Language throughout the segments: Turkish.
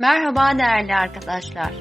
Merhaba değerli arkadaşlar.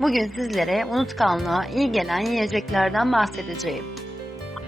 Bugün sizlere unutkanlığa iyi gelen yiyeceklerden bahsedeceğim.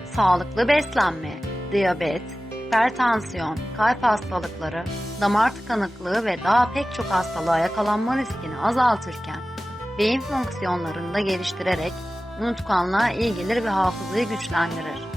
Sağlıklı beslenme, diyabet, hipertansiyon, kalp hastalıkları, damar tıkanıklığı ve daha pek çok hastalığa yakalanma riskini azaltırken beyin fonksiyonlarını da geliştirerek unutkanlığa iyi gelir ve hafızayı güçlendirir.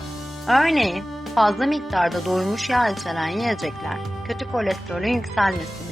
Örneğin fazla miktarda doymuş yağ içeren yiyecekler kötü kolesterolün yükselmesini,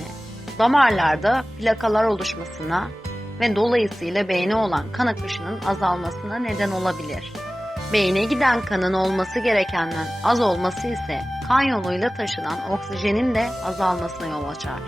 damarlarda plakalar oluşmasına ve dolayısıyla beyne olan kan akışının azalmasına neden olabilir. Beyne giden kanın olması gerekenden az olması ise kan yoluyla taşınan oksijenin de azalmasına yol açar.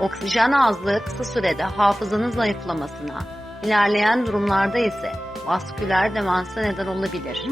Oksijen azlığı kısa sürede hafızanın zayıflamasına, ilerleyen durumlarda ise vasküler demansa neden olabilir.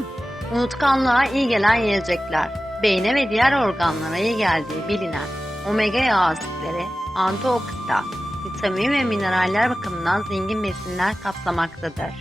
Unutkanlığa iyi gelen yiyecekler, beyne ve diğer organlara iyi geldiği bilinen omega yağ asitleri, antioksidan, vitamin ve mineraller bakımından zengin besinler kapsamaktadır.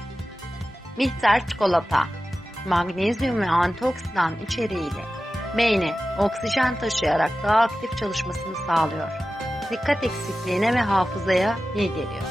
Bitter çikolata, magnezyum ve antioksidan içeriğiyle beyne oksijen taşıyarak daha aktif çalışmasını sağlıyor. Dikkat eksikliğine ve hafızaya iyi geliyor.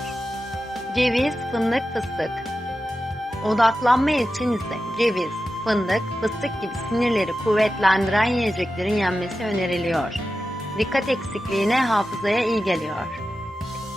Ceviz, fındık, fıstık. Odaklanma için ise ceviz, fındık, fıstık gibi sinirleri kuvvetlendiren yiyeceklerin yenmesi öneriliyor. Dikkat eksikliğine hafızaya iyi geliyor.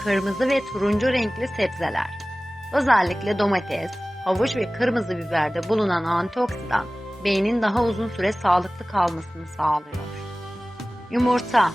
Kırmızı ve turuncu renkli sebzeler. Özellikle domates, havuç ve kırmızı biberde bulunan antioksidan beynin daha uzun süre sağlıklı kalmasını sağlıyor. Yumurta,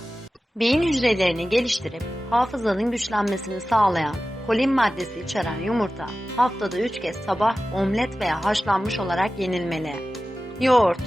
beyin hücrelerini geliştirip hafızanın güçlenmesini sağlayan kolin maddesi içeren yumurta haftada 3 kez sabah omlet veya haşlanmış olarak yenilmeli. Yoğurt,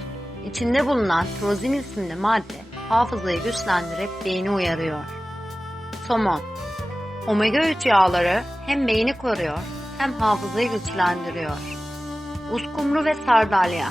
içinde bulunan trozin isimli madde hafızayı güçlendirip beyni uyarıyor. Somon, omega 3 yağları hem beyni koruyor hem hafızayı güçlendiriyor. Uskumru ve sardalya,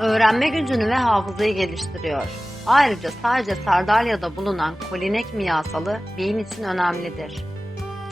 öğrenme gücünü ve hafızayı geliştiriyor. Ayrıca sadece sardalyada bulunan kolinek miyasalı beyin için önemlidir.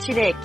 Çilek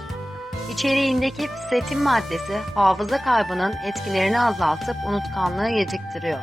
İçeriğindeki fisetin maddesi hafıza kaybının etkilerini azaltıp unutkanlığı geciktiriyor.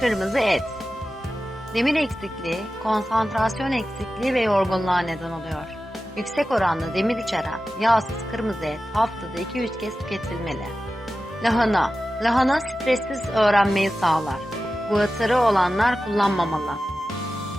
Kırmızı et Demir eksikliği, konsantrasyon eksikliği ve yorgunluğa neden oluyor. Yüksek oranda demir içeren yağsız kırmızı et haftada 2-3 kez tüketilmeli. Lahana Lahana stressiz öğrenmeyi sağlar. Guatarı olanlar kullanmamalı.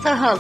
Tahıl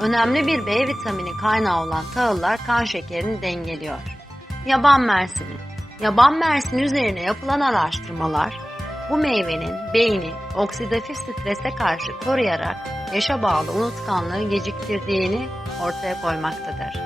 Önemli bir B vitamini kaynağı olan tahıllar kan şekerini dengeliyor. Yaban mersini Yaban mersini üzerine yapılan araştırmalar bu meyvenin beyni oksidatif strese karşı koruyarak yaşa bağlı unutkanlığı geciktirdiğini ortaya koymaktadır.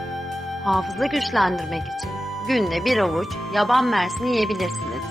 Hafıza güçlendirmek için günde bir avuç yaban mersini yiyebilirsiniz.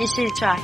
Yeşil çay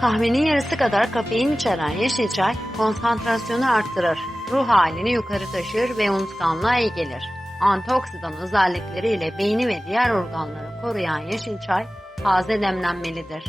Kahvenin yarısı kadar kafein içeren yeşil çay konsantrasyonu arttırır, ruh halini yukarı taşır ve unutkanlığa iyi gelir. Antioksidan özellikleriyle beyni ve diğer organları koruyan yeşil çay taze demlenmelidir.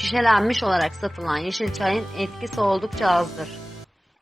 Şişelenmiş olarak satılan yeşil çayın etkisi oldukça azdır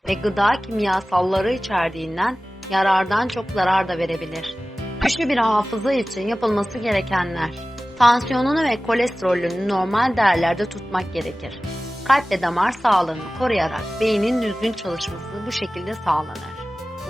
ve gıda kimyasalları içerdiğinden yarardan çok zarar da verebilir. Güçlü bir hafıza için yapılması gerekenler Tansiyonunu ve kolesterolünü normal değerlerde tutmak gerekir. Kalp ve damar sağlığını koruyarak beynin düzgün çalışması bu şekilde sağlanır.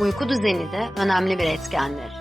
Uyku düzeni de önemli bir etkendir.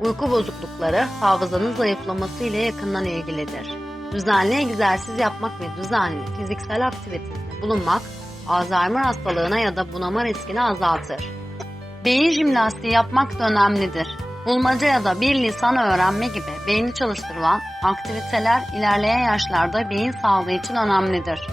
Uyku bozuklukları hafızanın zayıflaması ile yakından ilgilidir. Düzenli egzersiz yapmak ve düzenli fiziksel aktivitede bulunmak Alzheimer hastalığına ya da bunama riskini azaltır. Beyin jimnastiği yapmak da önemlidir. Bulmaca ya da bir lisan öğrenme gibi beyni çalıştırılan aktiviteler ilerleyen yaşlarda beyin sağlığı için önemlidir.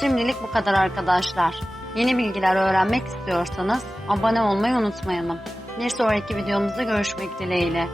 Şimdilik bu kadar arkadaşlar. Yeni bilgiler öğrenmek istiyorsanız abone olmayı unutmayalım. Bir sonraki videomuzda görüşmek dileğiyle.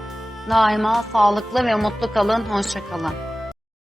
Daima sağlıklı ve mutlu kalın, hoşçakalın.